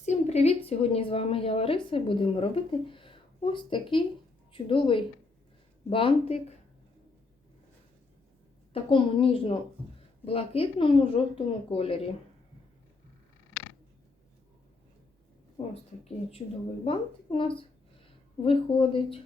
Всім привіт! Сьогодні з вами я Лариса і будемо робити ось такий чудовий бантик в такому ніжно-блакитному жовтому кольорі. Ось такий чудовий бантик у нас виходить.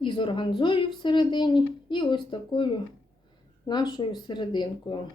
Із органзою всередині і ось такою нашою серединкою.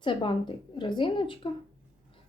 Це бантик резиночка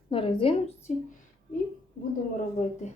на резиночці і будемо робити.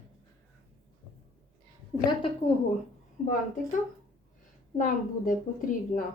Для такого бантика нам буде потрібна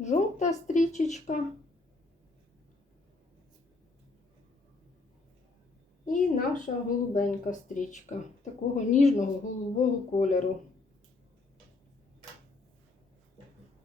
жовта стрічечка і наша голубенька стрічка такого ніжного голубого кольору.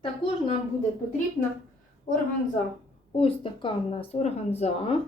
Також нам буде потрібна органза. Ось така в нас органза.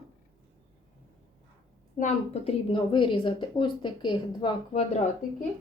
Нам потрібно вирізати ось таких два квадратики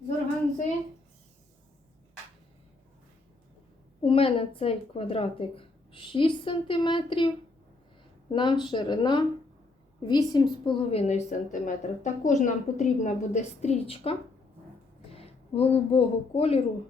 з органзи. У мене цей квадратик 6 см, на ширина 8,5 см. Також нам потрібна буде стрічка голубого кольору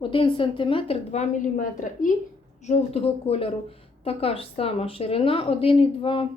1 см 2 мм і жовтого кольору. Така ж сама ширина 1,2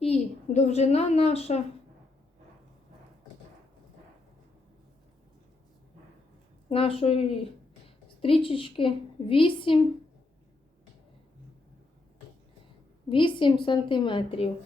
і довжина наша нашої стрічечки 8 8 сантиметрів.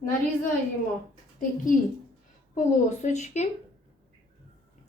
Нарізаємо такі полосочки.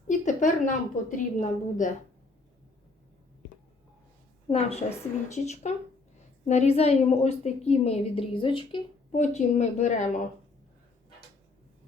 І тепер нам потрібна буде наша свічечка. Нарізаємо ось такі ми відрізочки, потім ми беремо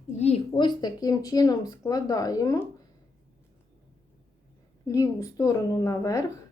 їх ось таким чином складаємо ліву сторону наверх,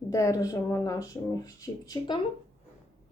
держимо нашими щипчиками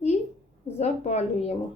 і запалюємо.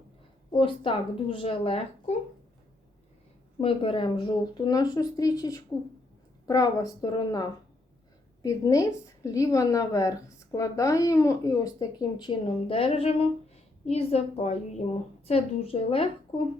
Ось так дуже легко. Ми беремо жовту нашу стрічечку, права сторона під низ, ліва наверх. Складаємо і ось таким чином держимо і запаюємо. Це дуже легко.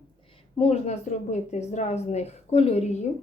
Можна зробити з різних кольорів.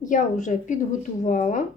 Я вже підготувала.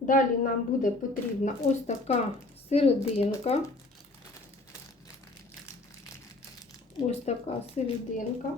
Далі нам буде потрібна ось така серединка. Ось така серединка.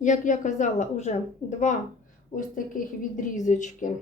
Як я казала, вже два ось таких відрізочки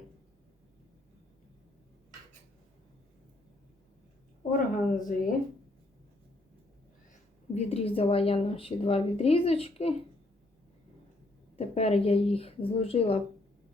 органзи. Відрізала я наші два відрізочки. Тепер я їх зложила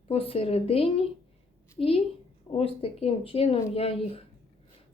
посередині і ось таким чином я їх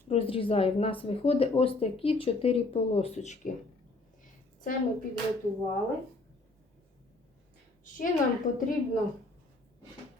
розрізаю. В нас виходить ось такі чотири полосочки. Це ми підготували. Ще нам потрібно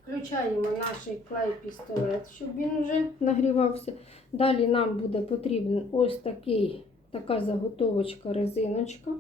включаємо наш клей-пістолет, щоб він вже нагрівався. Далі нам буде потрібен ось такий, така заготовочка резиночка.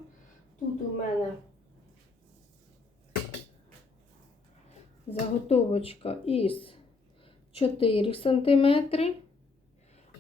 Тут у мене заготовочка із 4 см.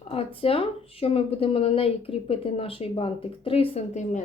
А ця, що ми будемо на неї кріпити наш бантик, 3 см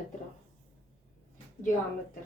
діаметр.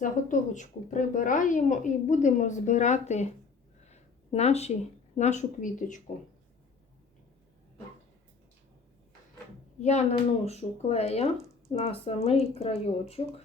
Заготовочку прибираємо і будемо збирати наші, нашу квіточку. Я наношу клея на самий крайочок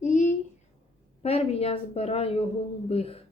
і перший я збираю голубих.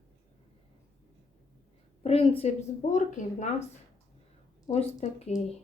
Принцип зборки в нас ось такий.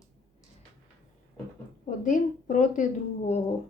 Один проти другого.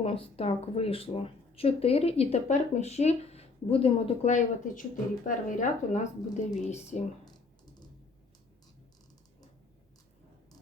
Ось так вийшло 4. І тепер ми ще будемо доклеювати 4. Перший ряд у нас буде 8.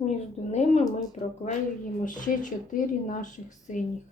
Між ними ми проклеюємо ще 4 наших синіх.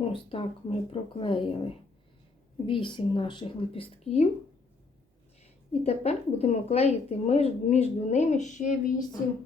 Ось так ми проклеїли 8 наших лепістків. І тепер будемо клеїти між, ними ще 8.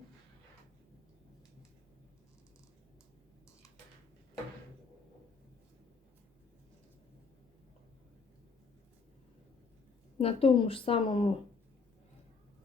На тому ж самому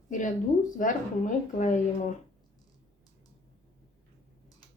ряду зверху ми клеїмо.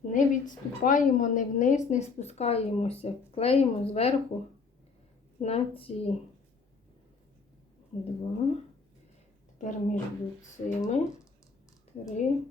Не відступаємо не вниз, не спускаємося, клеїмо зверху на ці два. Тепер між цими три.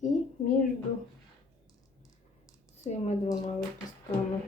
І між цими двома випусками.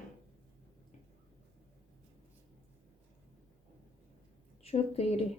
4.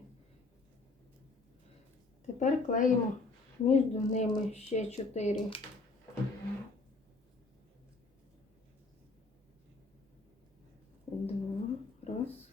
Тепер клеїмо між ними ще чотири. Два, раз.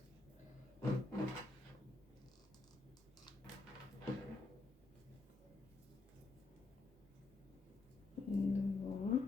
Два.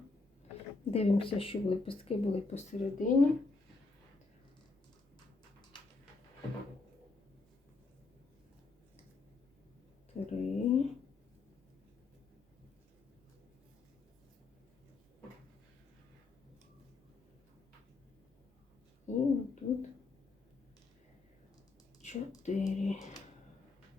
Дивимося, щоб лепестки були посередині.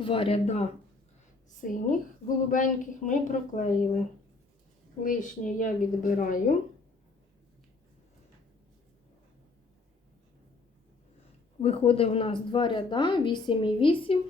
два ряда синіх, голубеньких ми проклеїли. Лишнє я відбираю. Виходить у нас два ряда, 8 і 8,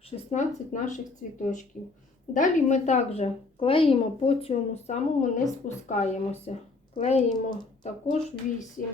16 наших цвіточків. Далі ми також клеїмо по цьому самому, не спускаємося. Клеїмо також 8.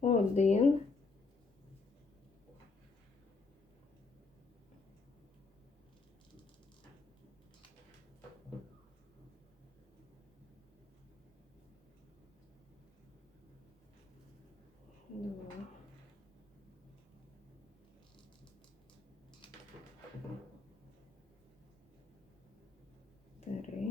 1,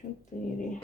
четыре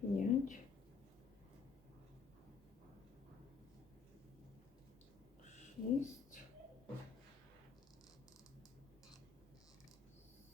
П'ять. шесть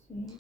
семь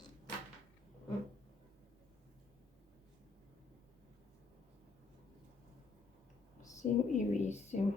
семь и вісім.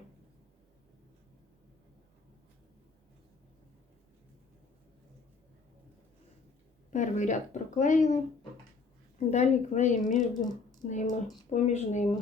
Перший ряд проклеїли. Далі клеїмо між ними, поміж ними.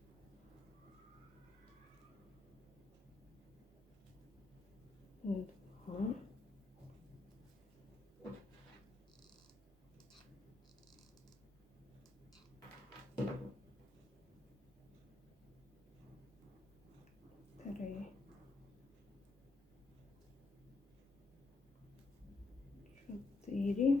4.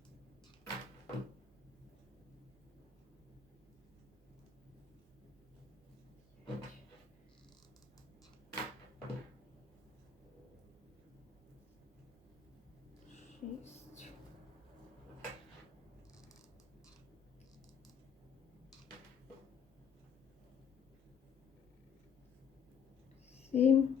Семь.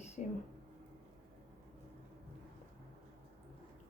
8.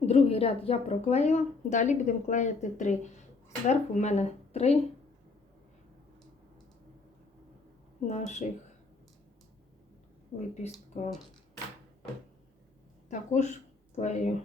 Другий ряд я проклеїла, далі будемо клеїти 3. Зверху в мене 3 наших випістка. Також клею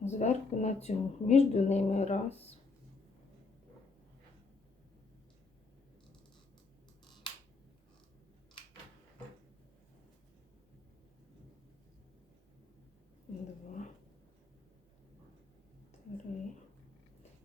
зверху на цьому, між ними раз.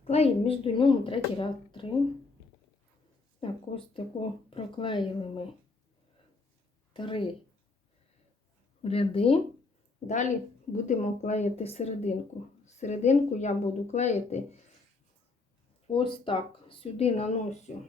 Клеїмо між ними третій раз три. Так, ось таку проклеїли ми три ряди. Далі будемо клеїти серединку. Серединку я буду клеїти ось так. Сюди наносю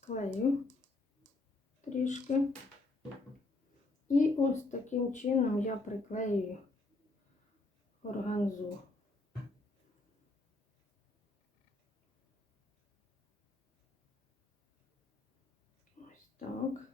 клею трішки. І ось таким чином я приклеюю органзу. Ось так.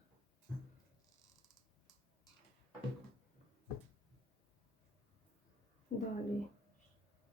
Далі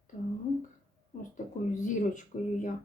так, ось такою зірочкою я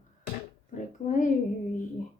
приклеюю її.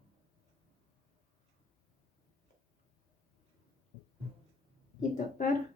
І тепер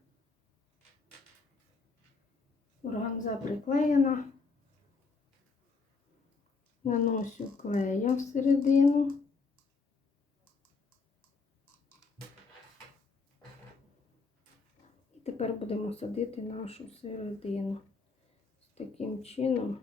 органза приклеєна. Наношу клея всередину. І тепер будемо садити нашу середину. З таким чином.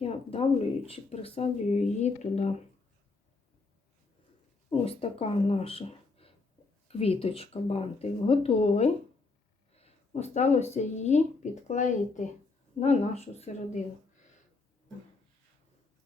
Я вдавлюючи, присаджую її туди. Ось така наша квіточка бантик готовий. Осталося її підклеїти на нашу середину.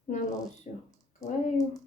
Наносю клею.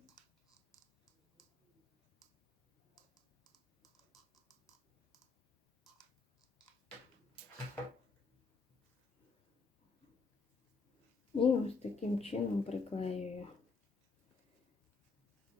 І ось таким чином приклеюю.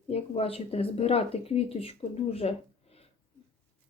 Як бачите, збирати квіточку дуже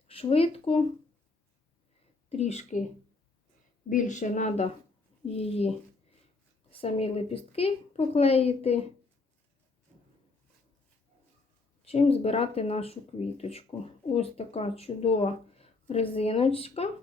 швидко, трішки більше треба її самі лепістки поклеїти, чим збирати нашу квіточку. Ось така чудова резиночка.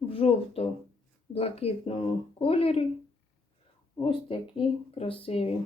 в жовто-блакитному кольорі. Ось такі красиві.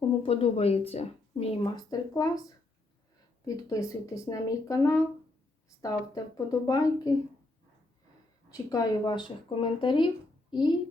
Кому подобається мій майстер-клас, підписуйтесь на мій канал, ставте вподобайки. Чекаю ваших коментарів і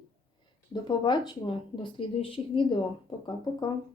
до побачення, до слідуючих відео. Пока-пока.